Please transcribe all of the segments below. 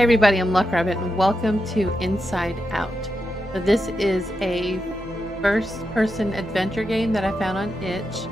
Hey everybody, I'm Luck Rabbit and welcome to Inside Out. So this is a first-person adventure game that I found on itch.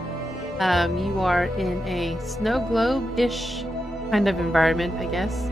Um, you are in a snow globe-ish kind of environment, I guess.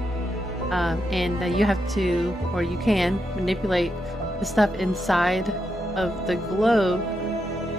Um, and uh, you have to, or you can, manipulate the stuff inside of the globe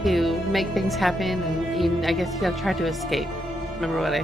to make things happen and I guess you gotta try to escape. Remember what I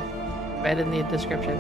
read in the description.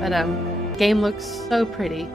But um game looks so pretty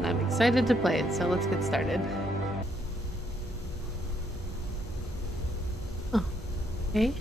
and I'm excited to play it, so let's get started. Oh, okay.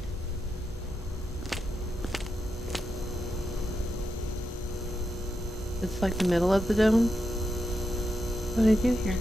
It's like the middle of the dome. What do I do here?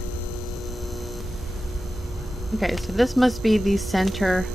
Okay, so this must be the center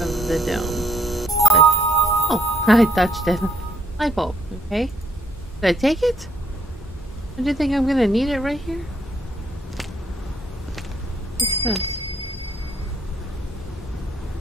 of the dome. But, oh, I touched it. Light bulb, okay. Did I take it? Do you think I'm gonna need it right here? What's this?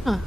Huh.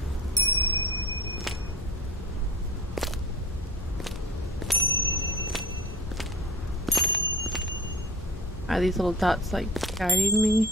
Are these little dots like guiding me?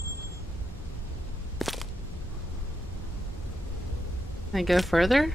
Can I go further?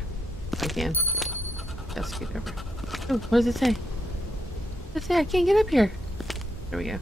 I can. Get over. Oh, what does it say? Let's say I can't get up here. There we go.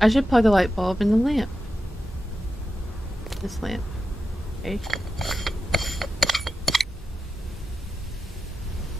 I should plug the light bulb in the lamp. This lamp. Okay.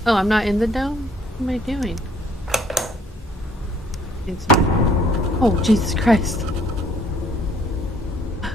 Oh, I'm not in the dome? What am I doing? Oh, Jesus Christ.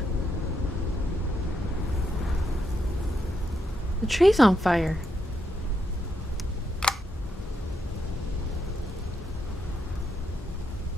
The tree's on fire.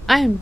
I'm...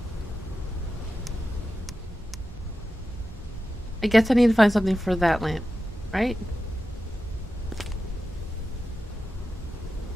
I guess I need to find something for that lamp, right?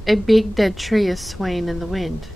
A big dead tree is swaying in the wind.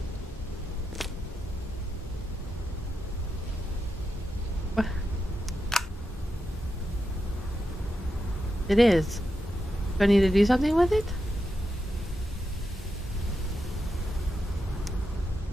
It is. Do I need to do something with it?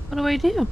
What do I do?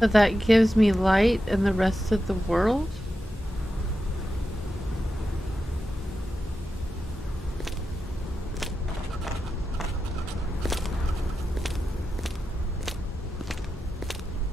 But that gives me light and the rest of the world?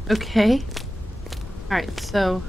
Okay. Alright, so...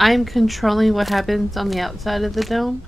I'm controlling what happens on the outside of the dome.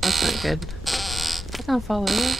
That's not good not fall over?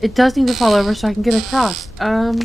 It does need to fall over so I can get across. Um...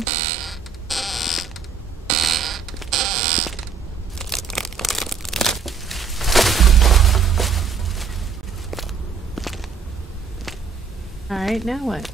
Alright, now what?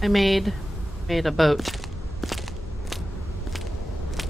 I made... made a boat.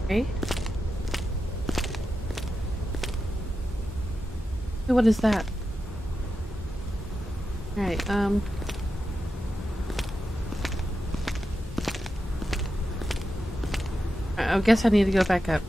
Okay. What is that? Alright, um... I guess I need to go back up.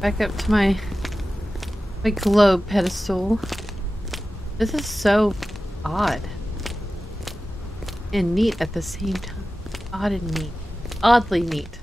Back up to my... my globe pedestal. This is so odd. And neat at the same time. Odd and neat. Oddly neat.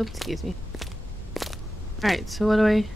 Oops, excuse me. Alright, so what do I...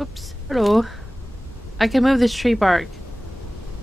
Oops, hello. I can move this tree bark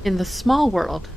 in the small world.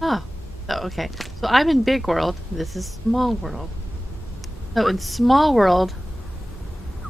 Oh, oh, okay. So I'm in big world. This is small world. So in small world,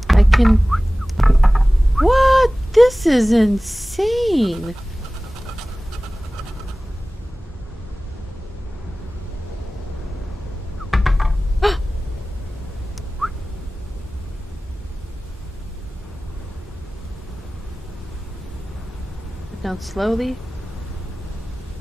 I can... What? This is insane. Down slowly.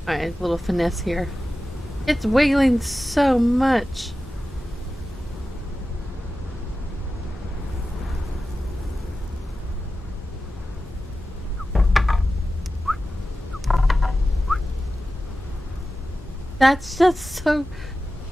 Alright, a little finesse here. It's wiggling so much. That's just so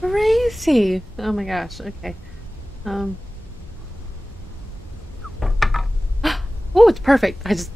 crazy. Oh my gosh. Okay. Um. Oh, it's perfect. I just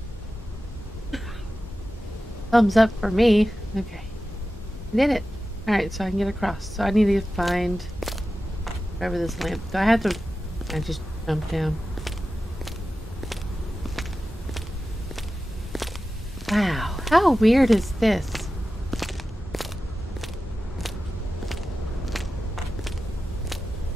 thumbs up for me. Okay. I did it. Alright, so I can get across. So I need to find wherever this lamp. Do I have to I just jump down? Wow. How weird is this?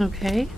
Okay.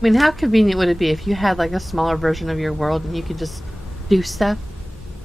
I mean, how convenient would it be if you had like a smaller version of your world and you could just do stuff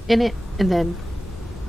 in it and then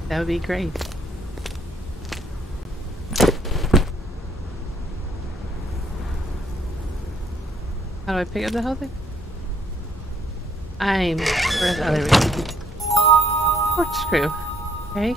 that would be great. How do I pick up the whole thing? I'm... Where's... Go. Corkscrew. Okay.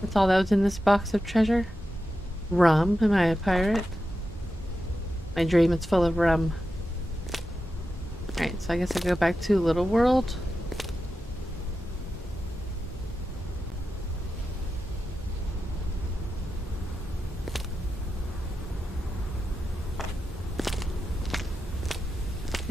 That's all that was in this box of treasure? Rum. Am I a pirate? My dream is full of rum. Alright, so I guess I go back to Little World.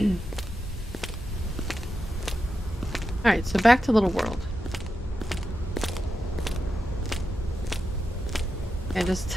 Alright, so back to Little World. And just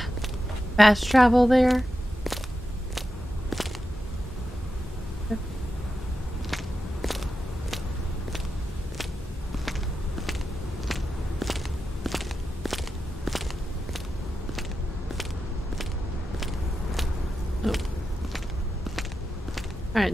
fast travel there.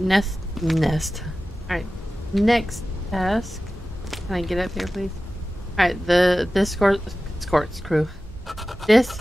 Nest. Nest. Alright, next task. Can I get up here, please? Alright, the this score, Scorts crew. This.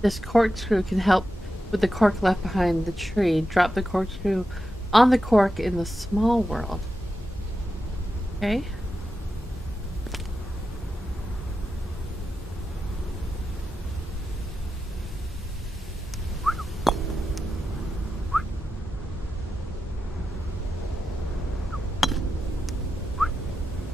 This corkscrew can help with the cork left behind the tree. Drop the corkscrew on the cork in the small world. Okay.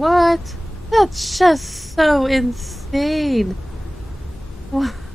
What? That's just so insane.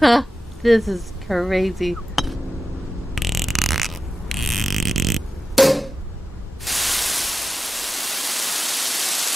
this is crazy.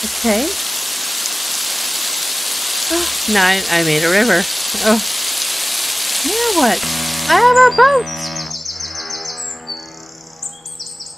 Okay. Oh, I, I made a river. Oh. Now what? I have a boat!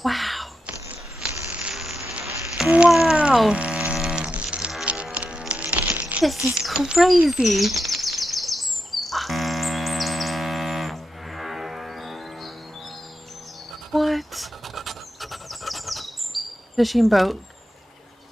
Wow. Wow. This is crazy. What? Fishing boat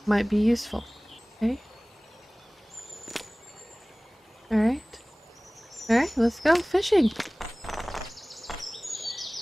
might be useful. Okay. Alright. Alright, let's go fishing.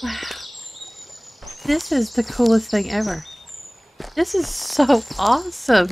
Wow. This is the coolest thing ever. This is so awesome.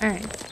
Alright.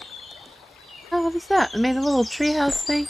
What is that? I made a little treehouse thing.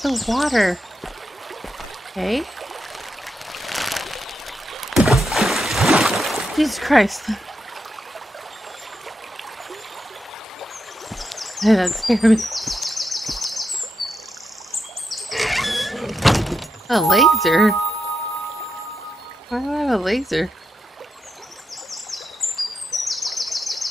The water. Okay. Jesus Christ. That scared me. A laser? Why do I have a laser?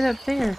Get up there?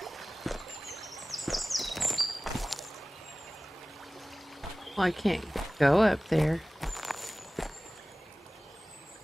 Well, I can't go up there.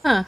Huh.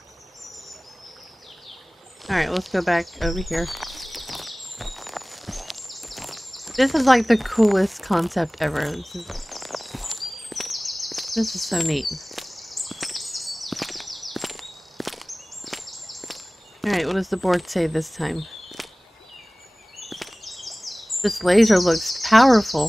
Alright, let's go back over here. This is like the coolest concept ever. This is, this is so neat. Alright, what does the board say this time? This laser looks powerful.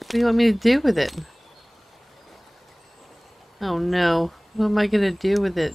What do you want me to do with it? Oh no. What am I gonna do with it?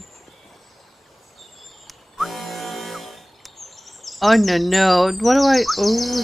Oh no no. What do I oh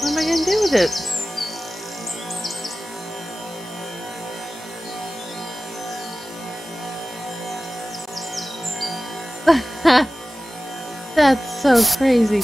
What am I gonna do with it? That's so crazy.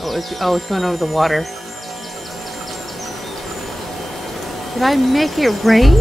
Oh, it's oh, it's going over the water. Did I make it rain?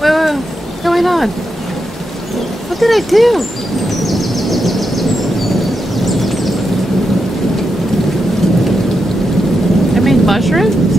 Wait, wait, what's going on? What did I do? I made mushrooms?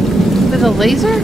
With a laser?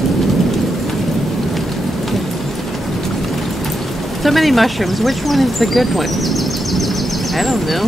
So many mushrooms. Which one is the good one? I don't know.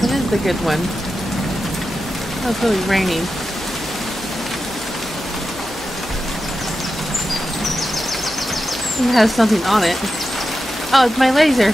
What is the good one? Oh, it's really raining. It has something on it. Oh, it's my laser.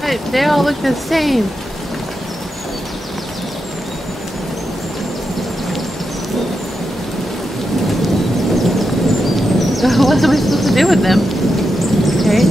Hey, they all look the same. what am I supposed to do with them? Okay.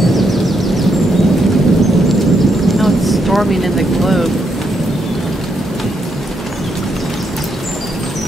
Now it's storming in the globe.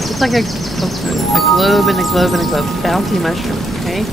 It's like a, a, globe and a globe and a globe. Bounty mushroom, okay?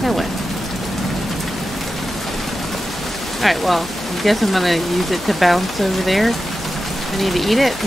That way. Alright, well, I guess I'm gonna use it to bounce over there. I need to eat it.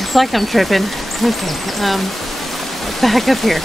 it's like I'm tripping. Okay, um, back up here.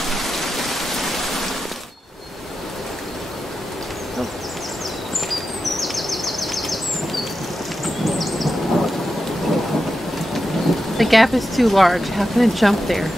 The gap is too large. How can I jump there?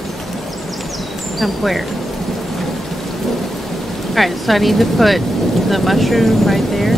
Jump where? Alright, so I need to put the mushroom right there.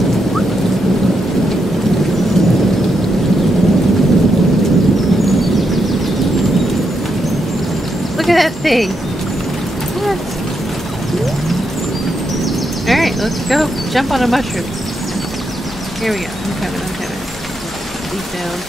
Look at that thing! Alright, let's go. Jump on a mushroom. Here we go. I'm coming, I'm coming. Deep down.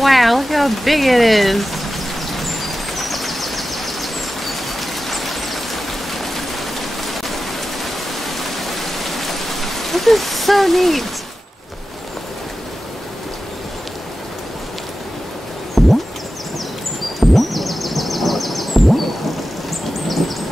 Wow, look how big it is! This is so neat!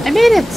I made it!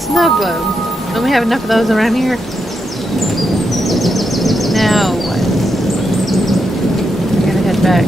Snow globe. Don't we have enough of those around here? Now what? I gotta head back.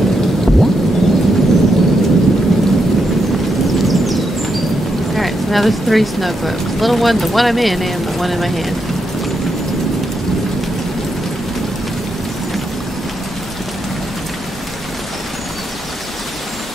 Alright, so now there's three snow globes. Little one, the one I'm in, and the one in my hand.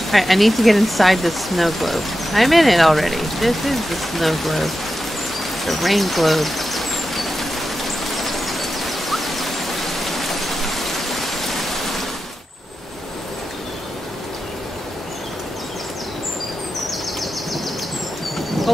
Alright, I need to get inside the snow globe. I'm in it already. This is the snow globe. The rain globe.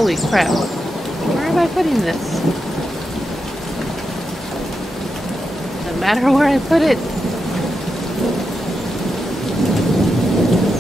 Holy crap. Where am I putting this? No matter where I put it.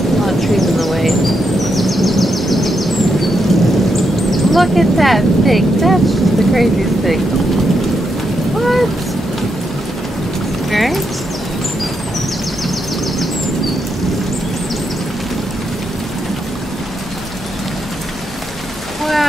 A lot of trees in the way. Look at that thing. That's just the craziest thing. What? Alright.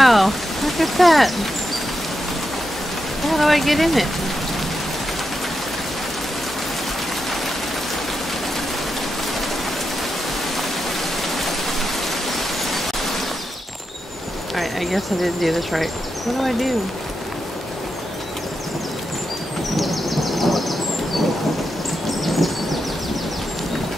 Wow, look at that. How do I get in it? Alright, I guess I didn't do this right. What do I do?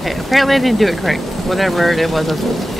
Okay, apparently I didn't do it correct. Whatever it was I was supposed to do.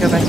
Go back.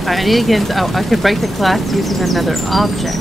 Alright, I need to get into- oh, I could break the glass using another object.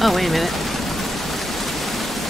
Oh, wait a minute.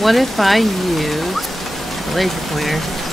What if I use a laser pointer?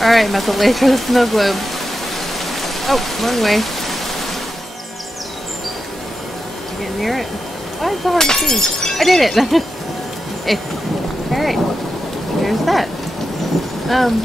Alright, to laser the snow globe. Oh, wrong way. Get near it. Why is it so hard to see? I did it! hey. Alright. There's that. Um,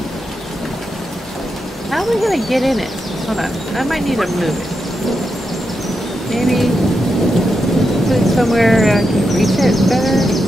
how am I gonna get in it? Hold on, I might need to move it. Maybe put it somewhere I can reach it better.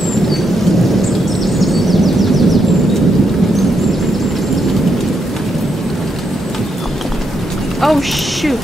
Oh shoot!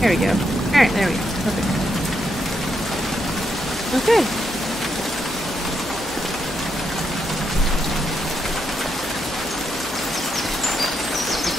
There we go. Alright, there we go. Perfect. Okay.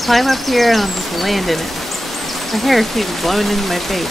climb up here and I'll just land in it. My hair keeps blowing into my face.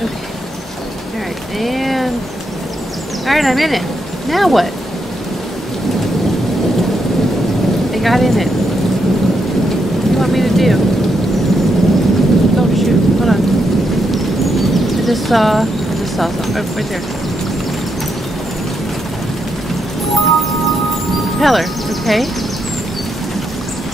Okay. Alright, and... Alright, I'm in it. Now what? I in it. What do you want me to do? Oh shoot, hold on. I just saw, I just saw something. Oh, right there. Propeller, okay.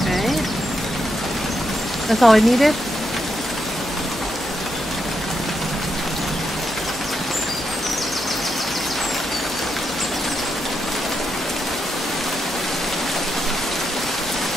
Okay. That's all I needed?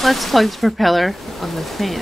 Let's plug the propeller on the fan.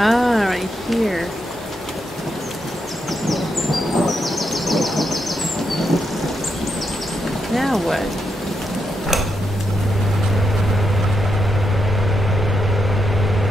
Ah, right here. Now what?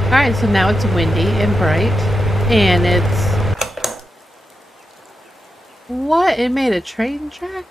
Alright, so now it's windy and bright. And it's... What? It made a train track?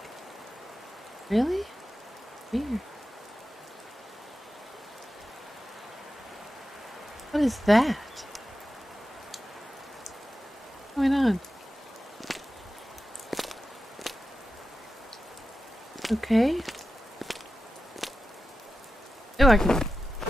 Really? Weird. What is that? What's going on? Okay. Oh, I can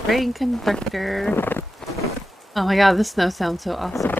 train conductor. Oh my god, this snow sounds so awesome.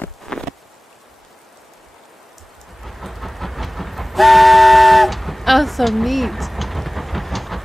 Oh, so neat.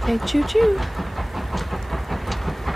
Okay, choo choo.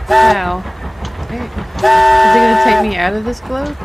Wow. Is it gonna take me out of this globe?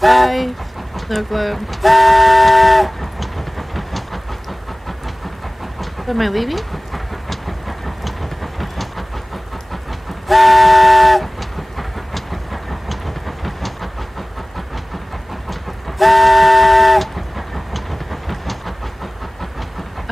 Bye. No globe. Am I leaving?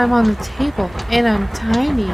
I'm on the table and I'm tiny.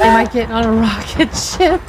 Am I getting on a rocket ship?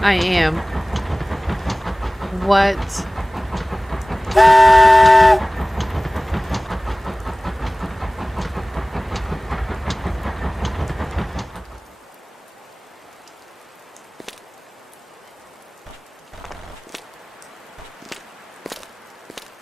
I am. What?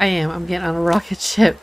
I am. I'm getting on a rocket ship.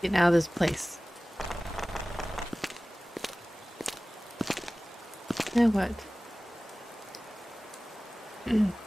Getting out of this place. Now what?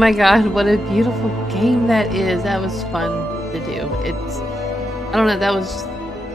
my god, what a beautiful game that is. That was fun to do. It's I don't know, that was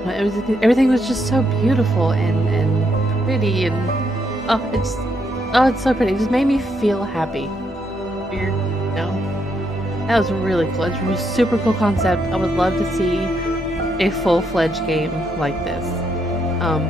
it was everything was just so beautiful and and pretty and oh it's oh it's so pretty. It just made me feel happy. Weird, know. That was really cool. It's a super cool concept. I would love to see a full-fledged game like this. Um,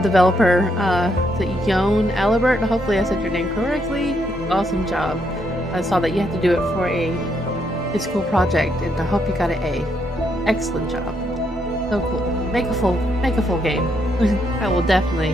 developer, uh, the Yoan Allibert. Hopefully, I said your name correctly. Awesome job. I saw that you had to do it for a, school project, and I hope you got an A. Excellent job. So cool. Make a full, make a full game. I will definitely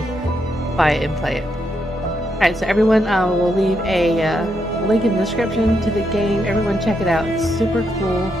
buy it and play it. Alright, so everyone, uh, will leave a uh, link in the description to the game. Everyone check it out. It's super cool.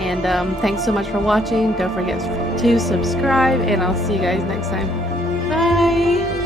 And um, thanks so much for watching. Don't forget to subscribe, and I'll see you guys next time. Bye!